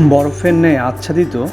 বরফের ন্যায় আচ্ছাদিত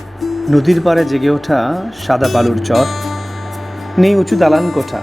নদীর পাড়ে জেগে ওঠা সাদা বালুর চর। নেই উঁচু দালান কোঠা,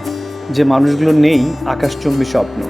যে মানুষগুলো নেই আকাশচুম্বী স্বপ্ন।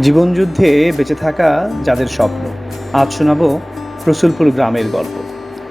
জীবনযুদ্ধে বেঁচে থাকা যাদের স্বপ্ন। আজ শোনাবো রসুলপুর গ্রামের গল্প।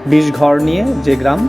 বিষ ঘর নিয়ে যে গ্রাম,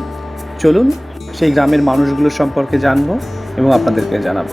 চলুন সেই গ্রামের মানুষগুলো সম্পর্কে জানব এবং আপনাদেরকে জানাব।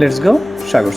লেটস গো সাগর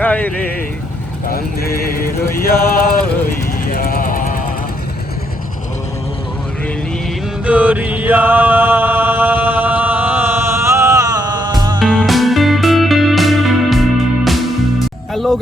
হায় রে। হ্যালো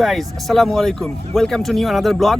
গাইজ আসসালামু আলাইকুম welcome to new another blog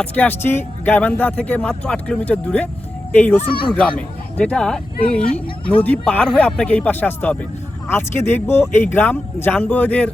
আজকে আসছি গাইবান্ধা থেকে মাত্র আট কিলোমিটার দূরে এই রসুলপুর গ্রামে, যেটা এই নদী পার হয়ে আপনাকে এই পাশে আসতে হবে। আজকে দেখব এই গ্রাম, জানব এদের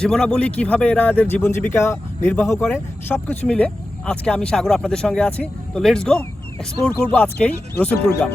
জীবনাবলী কীভাবে এরা এদের জীবন জীবিকা নির্বাহ করে সব কিছু মিলে আজকে আমি সাগর আপনাদের সঙ্গে আছি। তো লেটস গো এক্সপ্লোর করব আজকেই রসুলপুর গ্রাম।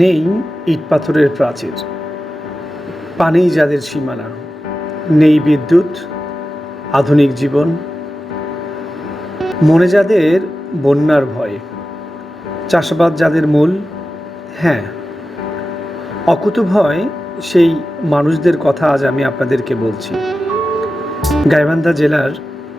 নেই ইট পাথরের প্রাচীর, পানেই যাদের সীমানা, নেই বিদ্যুৎ, আধুনিক জীবন, মনে যাদের বন্যার ভয়, চাষাবাদ যাদের মূল হ্যাঁ অকুত ভয় সেই মানুষদের কথা আজ আমি আপনাদেরকে বলছি। গাইবান্ধা জেলার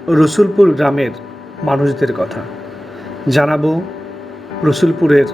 রসুলপুর গ্রামের মানুষদের কথা। জানাব রসুলপুরের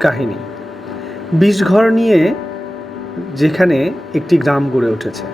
কাহিনী। বিষঘর নিয়ে যেখানে একটি গ্রাম গড়ে উঠেছে।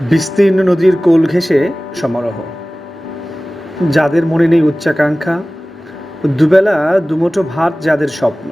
বিস্তীর্ণ নদীর কোল ঘেঁষে সমারোহ। যাদের মনে নেই উচ্চাকাঙ্ক্ষা, দুবেলা দুমুঠো ভাত যাদের স্বপ্ন।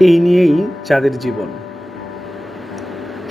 এই নিয়েই যাদের জীবন।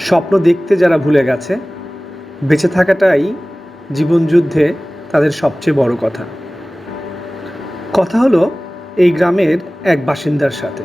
স্বপ্ন দেখতে যারা ভুলে গেছে, বেঁচে থাকাটাই জীবনযুদ্ধে তাদের সবচেয়ে বড় কথা। কথা হলো, এই গ্রামের এক বাসিন্দার সাথে।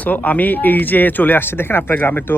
সো আমি এই যে চলে আসছি, দেখেন আপনার গ্রামে তো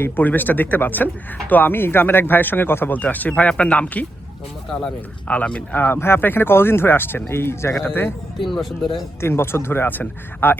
এই পরিবেশটা দেখতে পাচ্ছেন। তো আমি গ্রামের এক ভাইয়ের সঙ্গে কথা বলতে আসছি। ভাই, আপনার নাম কি? আলামিন। ভাই আপনি এখানে কতদিন ধরে আসছেন এই জায়গাটাতে? তিন বছর ধরে। তিন বছর ধরে আছেন।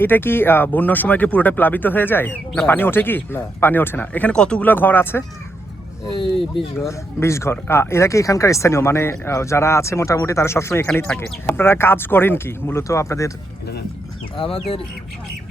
এটা কি বন্যার সময় কি পুরোটা প্লাবিত হয়ে যায়? না পানি ওঠে কি? পানি ওঠে না। এখানে কতগুলো ঘর আছে? এই বিশ ঘর। এরা কি এখানকার স্থানীয়? মানে যারা আছে মোটামুটি তারা সবসময় এখানেই থাকে। আপনারা কাজ করেন কি মূলত আপনাদের? আমাদের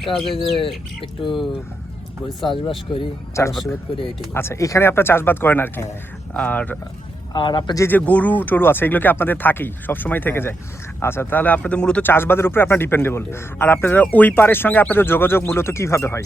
কাজে যে একটু চাষবাস করি চাষবাস। চাষবাস করি আচ্ছা এখানে আপনারা চাষবাদ করেন আর কি। হ্যাঁ। আর আর আপনার যে যে গরু টরু আছে এগুলো কি আপনাদের থাকেই? সবসময় থেকে যায়। আচ্ছা তাহলে আপনাদের মূলত চাষবাদের উপরে আপনার ডিপেন্ডেবল আর আপনাদের ওই পারের সঙ্গে আপনাদের যোগাযোগ মূলত কীভাবে হয়?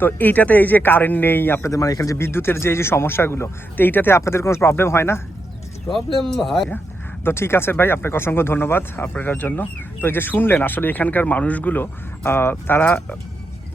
তো এইটাতে এই যে কারেন্ট নেই আপনাদের মানে এখানে যে বিদ্যুতের যে এই যে সমস্যাগুলো তো এইটাতে আপনাদের কোনো প্রবলেম হয় না? প্রবলেম হয়। তো ঠিক আছে ভাই আপনাকে অসংখ্য ধন্যবাদ আপনার জন্য। তো এই যে শুনলেন আসলে এখানকার মানুষগুলো তারা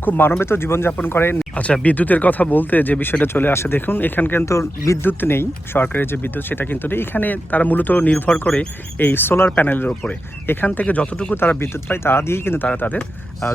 খুব মানবেত জীবনযাপন করেন আচ্ছা বিদ্যুতের কথা বলতে যে বিষয়টা চলে আসে দেখুন এখানে কিন্তু বিদ্যুৎ নেই সরকারের যে বিদ্যুৎ সেটা কিন্তু নেই। এখানে তারা মূলত নির্ভর করে এই সোলার প্যানেলের ওপরে এখান থেকে যতটুকু তারা বিদ্যুৎ পায় তা দিয়েই কিন্তু তারা তাদের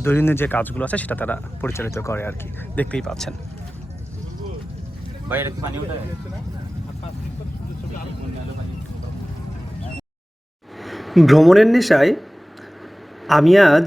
দৈনন্দিন যে কাজগুলো আছে সেটা তারা পরিচালিত করে আর কি। দেখতেই পাচ্ছেন। ভ্রমণের নেশায় আমি আজ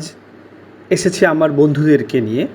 এসেছি আমার বন্ধুদেরকে নিয়ে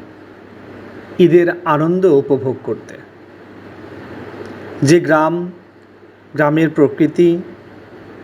ঈদের আনন্দ উপভোগ করতে। যে গ্রাম, গ্রামের প্রকৃতি,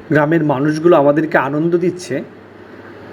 গ্রামের মানুষগুলো আমাদেরকে আনন্দ দিচ্ছে,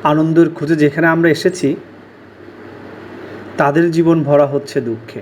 আনন্দের খোঁজে যেখানে আমরা এসেছি, তাদের জীবন ভরা হচ্ছে দুঃখে।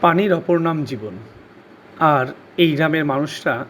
পানির অপর নাম জীবন। আর এই গ্রামের মানুষরা,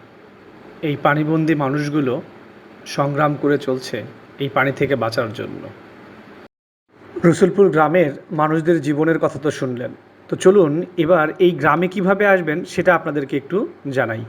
এই পানিবন্দী মানুষগুলো সংগ্রাম করে চলছে এই পানি থেকে বাঁচার জন্য। রসুলপুর গ্রামের মানুষদের জীবনের কথা তো শুনলেন। তো চলুন এবার এই গ্রামে কীভাবে আসবেন সেটা আপনাদেরকে একটু জানাই।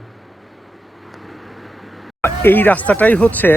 এই রাস্তাটাই হচ্ছে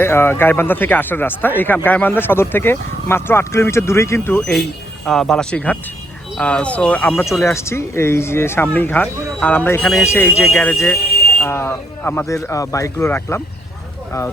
গাইবান্ধা থেকে আসার রাস্তা। এখানে গাইবান্ধা সদর থেকে মাত্র আট কিলোমিটার দূরেই কিন্তু এই বালাসী ঘাট। সো আমরা চলে আসছি এই যে সামনেই ঘাট। আর আমরা এখানে এসে এই যে গ্যারেজে আমাদের বাইকগুলো রাখলাম।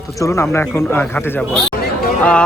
তো চলুন আমরা এখন ঘাটে যাব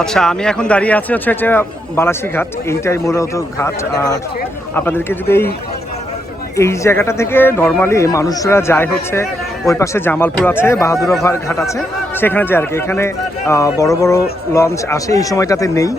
আচ্ছা আমি এখন দাঁড়িয়ে আছি হচ্ছে হচ্ছে বালাসী ঘাট, এইটাই মূলত ঘাট। আর আপনাদেরকে যদি এই এই জায়গাটা থেকে নর্মালি মানুষরা যায় হচ্ছে ওই পাশে জামালপুর আছে বাহাদুরাভার ঘাট আছে, সেখানে যায় আর কি। এখানে বড় বড় লঞ্চ আসে, এই সময়টাতে নেই।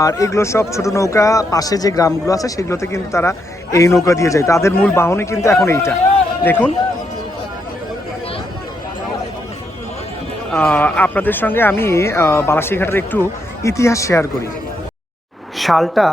আর এগুলো সব ছোট নৌকা, পাশে যে গ্রামগুলো আছে, সেগুলোতে কিন্তু তারা এই নৌকা দিয়ে যায়। তাদের মূল বাহনই কিন্তু এখন এইটা। দেখুন আপনাদের সঙ্গে আমি বালাসীঘাটের একটু ইতিহাস শেয়ার করি। সালটা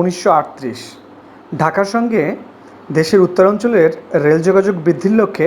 উনিশশো আটত্রিশ। ঢাকার সঙ্গে দেশের উত্তরাঞ্চলের রেল যোগাযোগ বৃদ্ধির লক্ষ্যে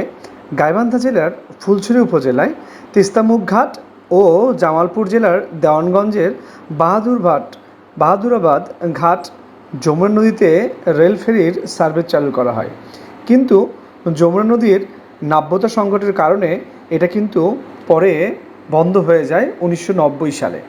গাইবান্ধা জেলার ফুলছড়ি উপজেলায় তিস্তামুখ ঘাট ও জামালপুর জেলার দেওয়ানগঞ্জের বাহাদুরঘাট বাহাদুরাবাদ ঘাট যমুনা নদীতে রেল ফেরির সার্ভিস চালু করা হয়। কিন্তু যমুনা নদীর নাব্যতা সংকটের কারণে এটা কিন্তু পরে বন্ধ হয়ে যায় উনিশশো নব্বই সালে।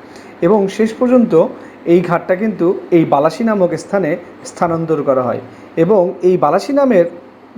এবং শেষ পর্যন্ত এই ঘাটটা কিন্তু এই বালাসী নামক স্থানে স্থানান্তর করা হয়। এবং এই বালাসী নামের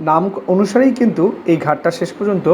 নাম অনুসারেই কিন্তু এই ঘাটটা শেষ পর্যন্ত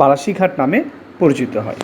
বালাসী ঘাট নামে পরিচিত হয়।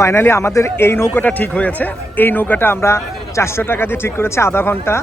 ফাইনালি আমাদের এই নৌকাটা ঠিক হয়েছে। এই নৌকাটা আমরা চারশো টাকা দিয়ে ঠিক করেছি, আধা ঘণ্টা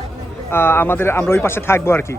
আমাদের, আমরা ওই পাশে থাকব আর কি।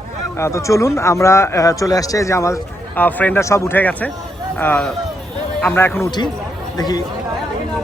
তো চলুন, আমরা চলে আসছে যে আমার ফ্রেন্ডরা সব উঠে গেছে। আমরা এখন উঠি দেখি।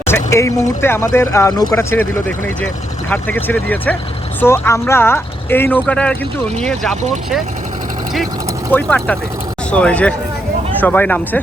আচ্ছা, এই মুহূর্তে আমাদের নৌকাটা ছেড়ে দিল দেখুন এই যে ঘাট থেকে ছেড়ে দিয়েছে। সো আমরা এই নৌকাটা কিন্তু নিয়ে যাব হচ্ছে ঠিক ওই পাটটাতে সো এই যে সবাই নামছে।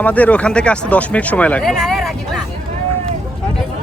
আমাদের ওখান থেকে আসতে দশ মিনিট সময় লাগবে।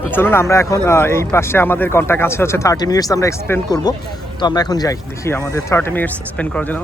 তো চলুন আমরা এখন এই পাশে আমাদের কন্ট্যাক্ট আছে হচ্ছে থার্টি মিনিটস আমরা এক্সপ্লেন করব। তো আমরা এখন যাই দেখি আমাদের থার্টি মিনিটস স্পেন্ড করার জন্য।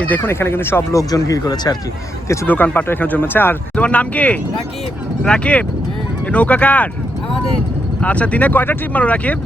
এই দেখুন এখানে কিন্তু সব লোকজন ভিড় করেছে আর কি। কিছু দোকানপাটও এখানে জমেছে। আর তোমার নাম কি? রাকিব। এই নৌকা কার? আচ্ছা দিনে কয়টা ট্রিপ মারো রাকিব?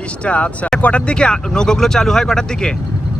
বিশটা। আচ্ছা। কটার দিকে নৌকাগুলো চালু হয় কটার দিকে?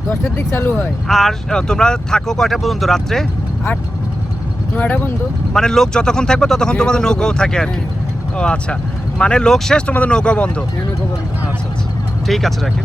দশটার দিক চালু হয়। আর তোমরা থাকো কয়টা পর্যন্ত রাত্রে? আট নয়টা মানে লোক যতক্ষণ থাকবে ততক্ষণ হ্যাঁ, তোমাদের নৌকাও থাকে আর কি। হ্যাঁ। ও আচ্ছা। মানে লোক শেষ তোমাদের নৌকা বন্ধ? নৌকা বন্ধু। আচ্ছা আচ্ছা। ঠিক আছে রাখি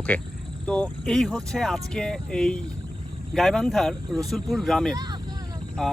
ওকে। তো এই হচ্ছে আজকে এই গাইবান্ধার রসুলপুর গ্রামের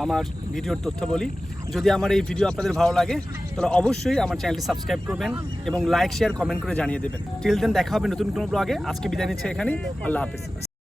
আমার ভিডিওর তথ্য বলি যদি আমার এই ভিডিও আপনাদের ভালো লাগে তাহলে অবশ্যই আমার চ্যানেলটি সাবস্ক্রাইব করবেন এবং লাইক শেয়ার কমেন্ট করে জানিয়ে দেবেন। টিল দেন দেখা হবে নতুন কোনো ব্লগে। আজকে বিদায় নিচ্ছে এখানে আল্লাহ হাফিজ।